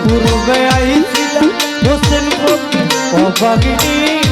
পূর্বে আইছিলাম হোসেন কবাগিনী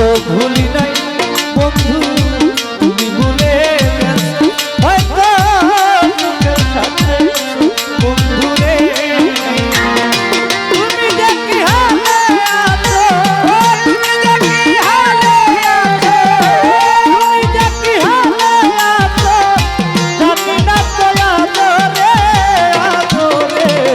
ভুল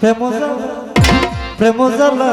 প্রেম প্রেম জ্বালা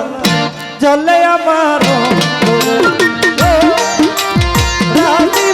জলে আমার রানী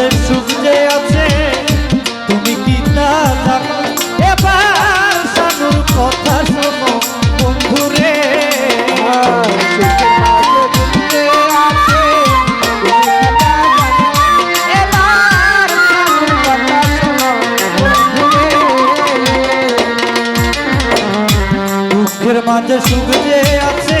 দুঃখের মাঝে সুখ যে আছে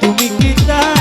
তুমি কি তা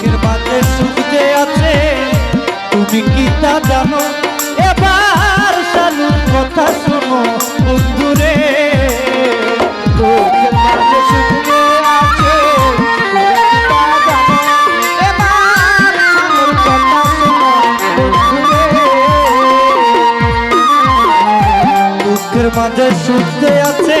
সুখ শুনতে আছে।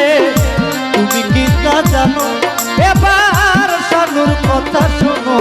তুমি কি না জানো? এবার সানুর কথা শোনো।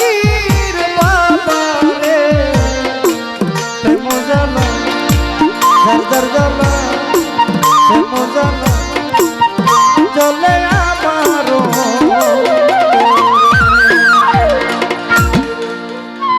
की